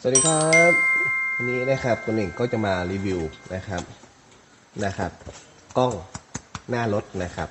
สวัสดีครับวันนี้นะครับคุณหนึ่งก็จะมารีวิวนะครับนะครับ กล้องหน้ารถนะครับ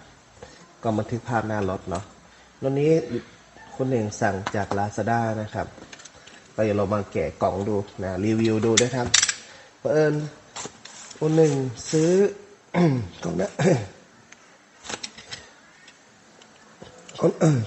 กล้องบันทึกภาพหน้ารถเนาะวันนี้คุณหนึ่งสั่งจาก Lazada นะครับก็เดี๋ยวเรามาแกะกล่องดูนะรีวิวดูนะครับเผอิญคุณหนึ่งซื้อกล้องหน้า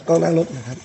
กล้องหน้ารถนะครับ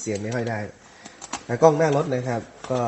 เสียงไม่ค่อยได้ แล้วกล้องหน้ารถนะครับ ก็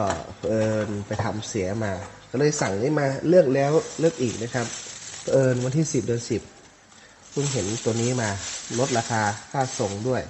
เอิญไปทำเสียมา ก็เลยสั่งนี้มาเลือกแล้วเลือกอีกนะครับเอิญวันที่สิบเดือนสิบเพิ่งเห็นตัวนี้มาลดราคาค่าส่งด้วย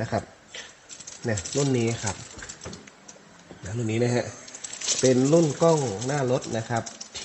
นะครับเนี่ยรุ่นนี้ครับนะรุ่นนี้นะฮะเป็นรุ่นกล้องหน้ารถนะครับ T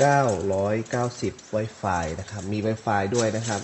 990 Wi-Fi นะครับ มี Wi-Fi ด้วยนะครับ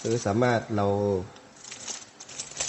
คือสามารถเรา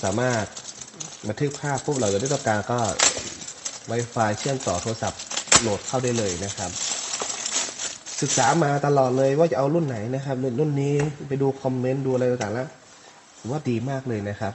สามารถ บันทึกภาพปุ๊บเราจะได้ต้องการก็ Wi-Fi เชื่อมต่อโทรศัพท์โหลดเข้าได้เลยนะครับ ศึกษามาตลอดเลยว่าจะเอารุ่นไหนนะครับ รุ่นนี้ไปดูคอมเมนต์ดูอะไรต่างๆแล้วผมว่าดีมากเลยนะครับ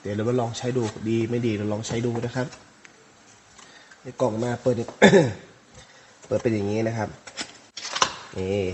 เดี๋ยวเรามาลองใช้ดูดีไม่ดีเราลองใช้ดูนะครับในกล่องมาเปิดเปิดเป็นอย่างนี้นะครับนี่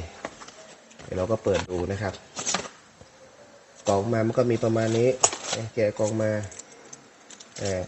เดี๋ยวเราก็เปิดดูนะครับ กล่องมามันก็มีประมาณนี้แกะกล่องมา เออ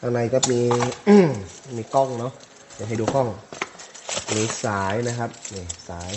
ข้างในก็มี มีกล้องเนาะเดี๋ยวให้ดูกล้องมีสายนะครับนี่สาย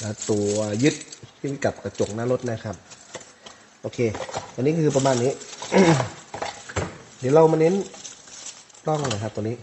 แล้วตัวยึดขึ้นกับกระจกหน้ารถนะครับ โอเค อันนี้คือประมาณนี้ เดี๋ยวเรามาเน้นกล้องนะครับ ตัวนี้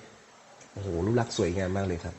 โอ้โหรูปลักษณ์สวยงามมากเลยครับ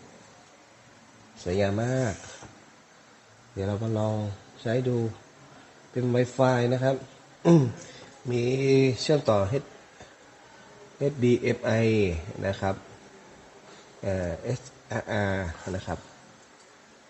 สวยงามมาก เดี๋ยวเรามาลองใช้ดูเป็น Wi-Fi นะครับ มีเชื่อมต่อ HDMI นะครับเอ่อ SRR นะครับ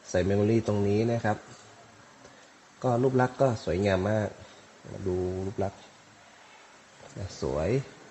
ใส่เมมโมรีตรงนี้นะครับ ก็รูปลักษณ์ก็สวยงามมาก ดูรูปลักษณ์สวย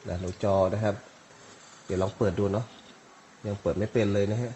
นะดูจอนะครับ เดี๋ยวลองเปิดดูเนาะ ยังเปิดไม่เป็นเลยนะฮะ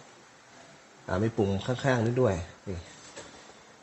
อ่ามีปุ่มข้างๆนี้ด้วย นี่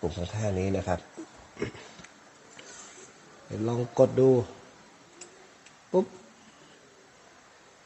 ปุ่มข้างๆนี้นะครับ ดี๋ยวลองกดดูปุ๊บ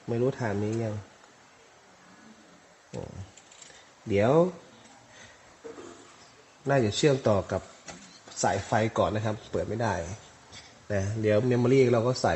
ไม่รู้ฐานนี้ยัง เดี๋ยว น่าจะเชื่อมต่อกับสายไฟก่อนนะครับ เปิดไม่ได้นะเดี๋ยวเมมโมรีเราก็ใส่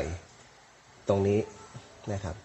ตรงนี้นะครับ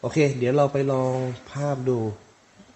โอเค เดี๋ยวเราไปลองภาพดู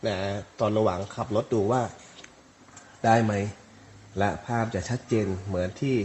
นะตอนระหว่างขับรถดูว่าได้ไหม และภาพจะชัดเจนเหมือนที่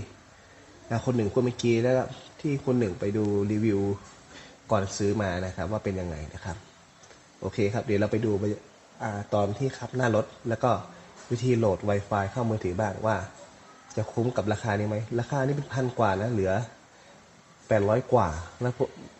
คนหนึ่งคนเมื่อกี้แล้วที่คนหนึ่งไปดูรีวิวก่อนซื้อมานะครับ ว่าเป็นยังไงนะครับ โอเคครับ เดี๋ยวเราไปดูอตอนที่ขับหน้ารถ แล้วก็วิธีโหลด Wi-Fi เข้ามือถือบ้างว่า จะคุ้มกับราคานี้ไหมราคานี้เป็นพันกว่านะเหลือแปดร้อยกว่า แล้ว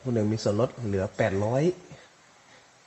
คนหนึ่งมีส่วนลดเหลือแปดร้อย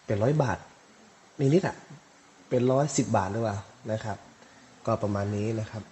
แปดร้อยบาทนิดนิดอะเป็นร้อยสิบบาทหรือเปล่านะครับ ก็ประมาณนี้นะครับ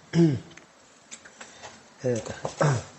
เออ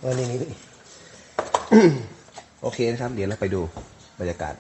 วันนี้นี่โอเคนะครับ เดี๋ยวเราไปดูบรรยากาศ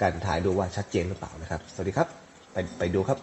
การถ่ายดูว่าชัดเจนหรือเปล่านะครับ สวัสดีครับ ไปไปดูครับ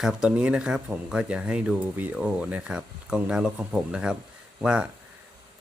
ครับตอนนี้นะครับผมก็จะให้ดูวิดีโอนะครับ กล้องหน้ารถของผมนะครับ ว่า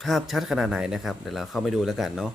ภาพชัดขนาดไหนนะครับ เดี๋ยวเราเข้าไปดูแล้วกันเนาะ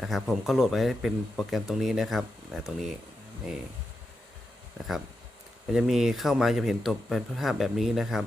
นะครับ ผมก็โหลดไว้เป็นโปรแกรมตรงนี้นะครับนตรงนี้นี่นะครับมันจะมีเข้ามาจะเห็นตัวเป็นภาพแบบนี้นะครับ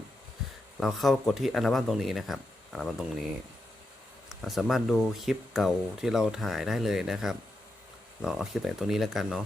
เราเข้ากดที่อัลบั้มตรงนี้นะครับอัลบั้มตรงนี้ เราสามารถดูคลิปเก่าที่เราถ่ายได้เลยนะครับ เราเอาคลิปไหนตรงนี้แล้วกันเนาะ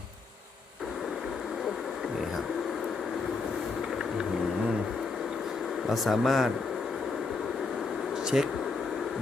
นี่ครับเราสามารถเช็ค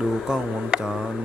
ดูกล้องวงจร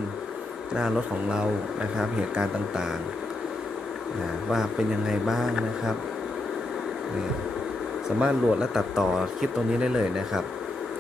หน้ารถของเรานะครับ เหตุการณ์ต่างๆนะว่าเป็นยังไงบ้างนะครับนี่สามารถโหลดและตัดต่อคลิปตรงนี้ได้เลยนะครับ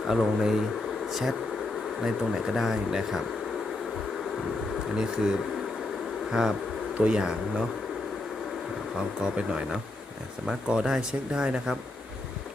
เอาลงในแชทในตรงไหนก็ได้นะครับ อันนี้คือภาพตัวอย่างเนาะลองกอไปหน่อยเนาะสามารถกอได้เช็คได้นะครับ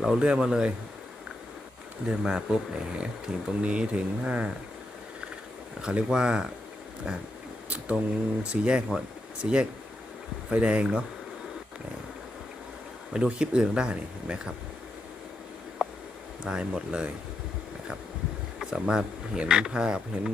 เราเลื่อนมาเลย เลื่อนมาปุ๊บเนี่ยถึงตรงนี้ถึงหน้าเขาเรียกว่าตรงสี่แยกหัวสี่แยกไฟแดงเนาะมาดูคลิปอื่นได้นี่เห็นไหมครับ ได้หมดเลยนะครับ สามารถเห็นภาพเห็น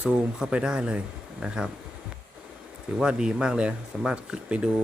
ซูมเข้าไปได้เลยนะครับ ถือว่าดีมากเลย สามารถคลิกไปดู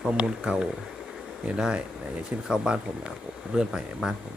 ข้อมูลเก่าเนี่ยได้อย่างเช่นเข้าบ้านผมนะผมเลื่อนไปบ้านผม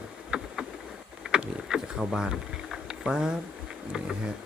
นี่จะเข้าบ้านฟ้านี่ฮะ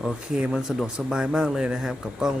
โอเคมันสะดวกสบายมากเลยนะครับ กับกล้อง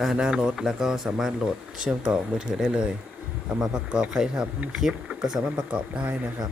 อหน้ารถแล้วก็สามารถโหลดเชื่อมต่อมือถือได้เลย เอามาประกอบใครทำคลิปก็สามารถประกอบได้นะครับ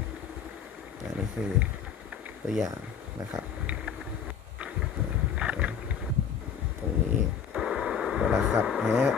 อันนี้คือตัวอย่างนะครับ ตรงนี้เวลาขับนะฮะ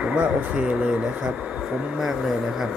ผมว่าโอเคเลยนะครับ คุ้มมากเลยนะครับ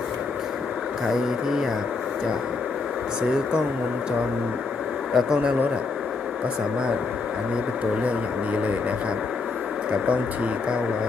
ใครที่อยากจะซื้อกล้องวงจรเอ่อกล้องหน้ารถอะก็สามารถอันนี้เป็นตัวเลือกอย่างดีเลยนะครับ กับกล้อง T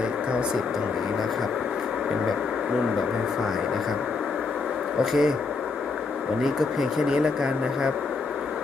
990 ตรงนี้นะครับ เป็นแบบรุ่นแบบไวไฟนะครับ โอเค วันนี้ก็เพียงแค่นี้ล้วกันนะครับ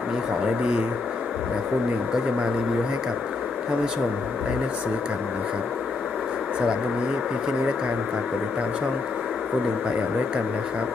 มีของดีๆนะคุณหนึ่งก็จะมารีวิวให้กับท่านผู้ชมได้เลือกซื้อกันนะครับสำหรับวันนี้เพียงแค่นี้ล้วกันฝากกดติดตามช่องคุณหนึ่งไปแอบด้วยกันนะครับ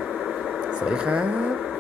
สวัสดีครับ